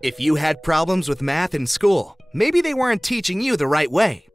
If you had problems with math in school, maybe they weren't teaching you the right way.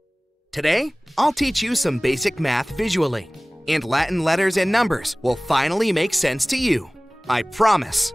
Today, I'll teach you some basic math visually, and Latin letters and numbers will finally make sense to you. I promise.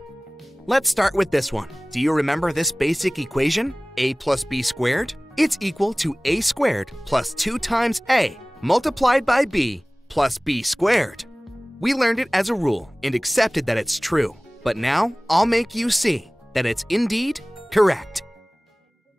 Let's start with this one. Do you remember this basic equation? a plus b squared? It's equal to a squared plus 2 times a multiplied by b plus b squared. We learned it as a rule and accepted that it's true, but now I'll make you see that it's indeed correct.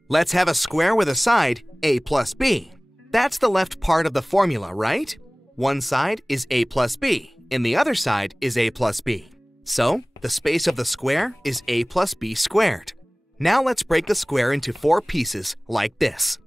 Let's have a square with a side a plus b. That's the left part of the formula, right? One side is a plus b, and the other side is a plus b. So, the space of the square is a plus b squared. Now let's break the square into four pieces like this.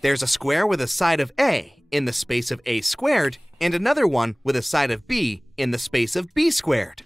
There's a square with a side of a in the space of a squared, and another one with a side of b in the space of b squared.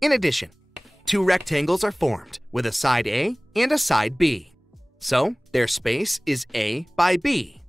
In addition, two rectangles are formed with a side a and a side b. So, their space is a by b.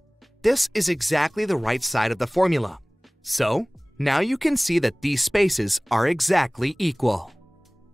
This is exactly the right side of the formula. So, now you can see that these spaces are exactly equal.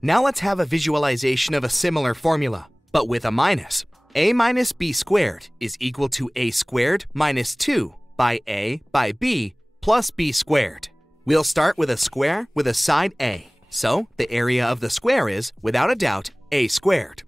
Now let's have a visualization of a similar formula, but with a minus. a minus b squared is equal to a squared minus 2 by a by b plus b squared. We'll start with a square with a side a, so the area of the square is, without a doubt, a squared.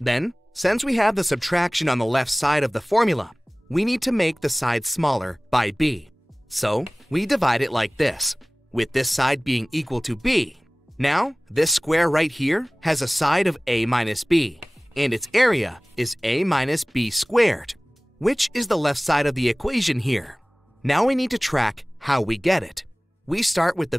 Then, since we have the subtraction on the left side of the formula, we need to make the side smaller by b. So, we divide it like this, with this side being equal to b. Now, this square right here has a side of a minus b, and its area is a minus b squared, which is the left side of the equation here. Now we need to track how we get it. We start with the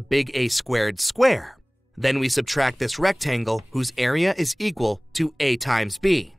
big A squared square. Then we subtract this rectangle whose area is equal to A times B.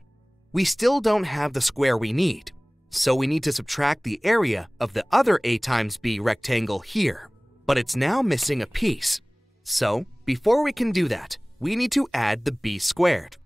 We still don't have the square we need, so we need to subtract the area of the other A times B rectangle here. But it's now missing a piece. So, before we can do that, we need to add the B squared.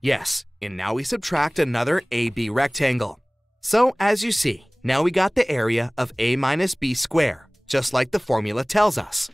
Yes, and now we subtract another AB rectangle. So, as you see, now we got the area of A minus B square, just like the formula tells us.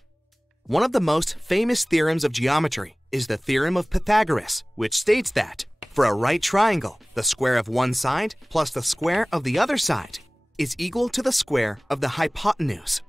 One of the most famous theorems of geometry is the theorem of Pythagoras, which states that for a right triangle, the square of one side plus the square of the other side is equal to the square of the hypotenuse.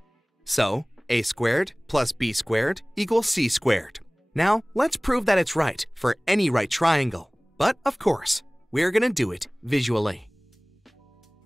So, a squared plus b squared equals c squared. Now, let's prove that it's right for any right triangle. But of course, we're going to do it visually.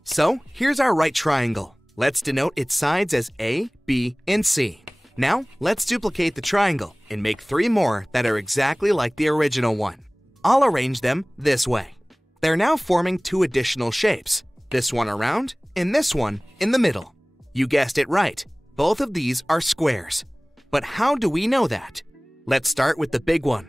So, here's our right triangle. Let's denote its sides as A, B, and C. Now, let's duplicate the triangle and make three more that are exactly like the original one. I'll arrange them this way. They're now forming two additional shapes, this one around and this one in the middle. You guessed it right, both of these are squares. But how do we know that? Let's start with the big one.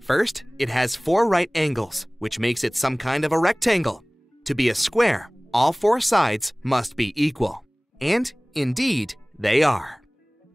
First, it has four right angles, which makes it some kind of a rectangle. To be a square, all four sides must be equal. And, indeed, they are.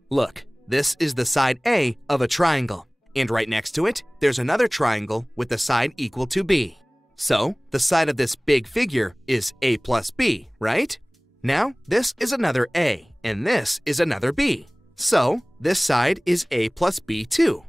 Look, this is the side A of a triangle, and right next to it, there's another triangle with the side equal to B. So, the side of this big figure is A plus B, right? Now, this is another A, and this is another B. So, this side is A plus B too.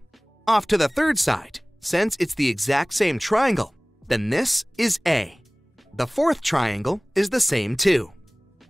Off to the third side, since it's the exact same triangle, then this is A. The fourth triangle is the same too.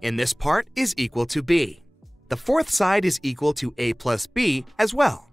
And this part is equal to B. The fourth side is equal to A plus B as well.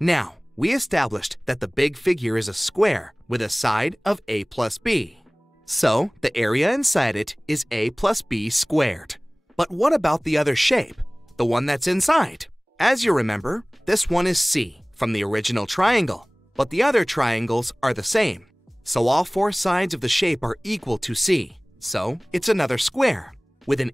Now, we established that the big figure is a square with a side of A plus B. So, the area inside it is A plus B squared. But what about the other shape, the one that's inside? As you remember, this one is C from the original triangle, but the other triangles are the same. So all four sides of the shape are equal to C. So it's another square with an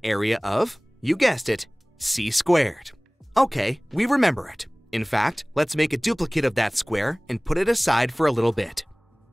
area of, you guessed it, C squared. Okay, we remember it. In fact, let's make a duplicate of that square and put it aside for a little bit.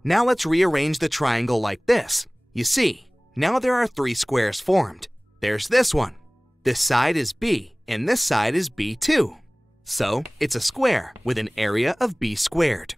Now let's rearrange the triangle like this. You see, now there are three squares formed. There's this one. This side is B, and this side is B too. So it's a square with an area of B squared.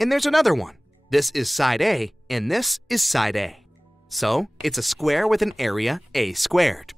And there's another one. This is side A, and this is side A. So it's a square with an area A squared.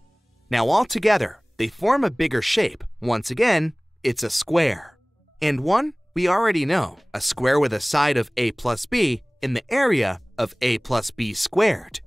Now all together, they form a bigger shape. Once again, it's a square. And one we already know, a square with a side of A plus B in the area of a plus b squared.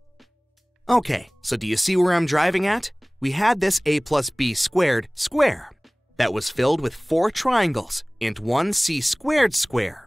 Okay, so do you see where I'm driving at? We had this a plus b squared square that was filled with four triangles and one c squared square.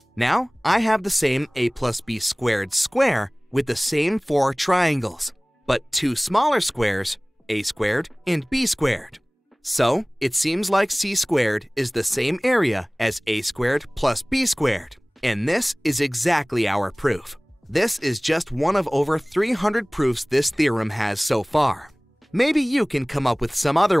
Now I have the same a plus b squared square with the same four triangles, but two smaller squares, a squared and b squared. So it seems like c squared is the same area as a squared plus b squared, and this is exactly our proof. This is just one of over 300 proofs this theorem has so far. Maybe you can come up with some other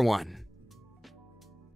one.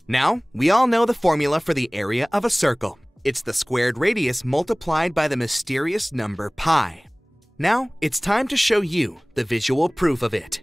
Now, we all know the formula for the area of a circle. It's the squared radius multiplied by the mysterious number pi. Now, it's time to show you the visual proof of it.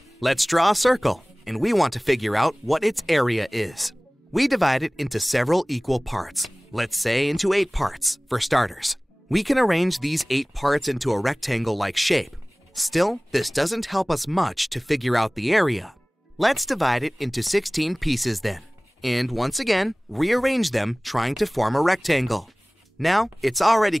Let's draw a circle, and we want to figure out what its area is. We divide it into several equal parts, let's say into 8 parts, for starters. We can arrange these 8 parts into a rectangle-like shape. Still, this doesn't help us much to figure out the area. Let's divide it into 16 pieces then, and once again, rearrange them trying to form a rectangle. Now, it's already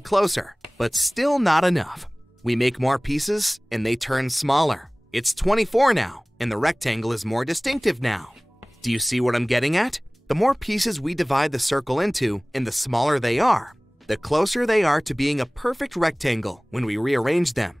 closer, but still not enough. We make more pieces, and they turn smaller. It's 24 now, and the rectangle is more distinctive now. Do you see what I'm getting at? The more pieces we divide the circle into, and the smaller they are, the closer they are to being a perfect rectangle when we rearrange them.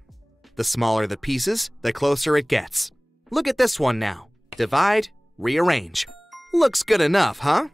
The smaller the pieces, the closer it gets. Look at this one now. Divide, rearrange. Looks good enough, huh?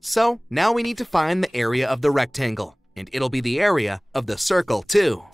So now we need to find the area of the rectangle, and it'll be the area of the circle too.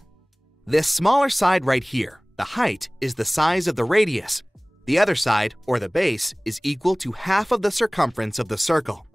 This smaller side right here, the height, is the size of the radius. The other side, or the base, is equal to half of the circumference of the circle.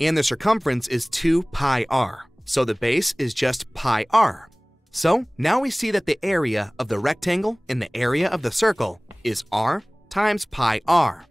And the circumference is 2 pi r so the base is just pi r. So now we see that the area of the rectangle in the area of the circle is r times pi r,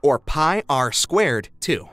or pi r squared too.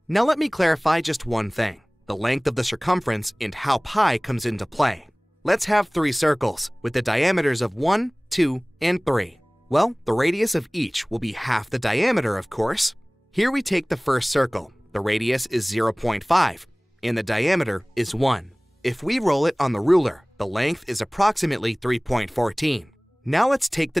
Now let me clarify just one thing, the length of the circumference and how pi comes into play. Let's have three circles with the diameters of 1, 2, and 3. Well, the radius of each will be half the diameter, of course. Here we take the first circle. The radius is 0.5, and the diameter is 1. If we roll it on the ruler, the length is approximately 3.14. Now let's take the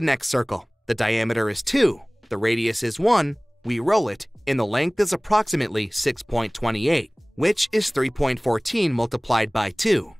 next circle. The diameter is 2, the radius is 1, we roll it, and the length is approximately 6.28, which is 3.14 multiplied by 2.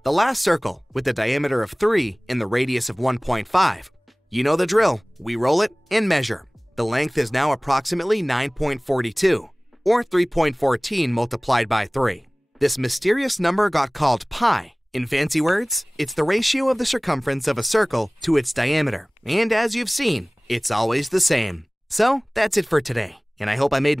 The last circle, with the diameter of 3 and the radius of 1.5. You know the drill, we roll it and measure. The length is now approximately 9.42, or 3.14 multiplied by 3. This mysterious number got called pi. In fancy words, it's the ratio of the circumference of a circle to its diameter, and as you've seen, it's always the same. So, that's it for today, and I hope I made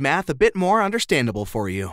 math a bit more understandable for you.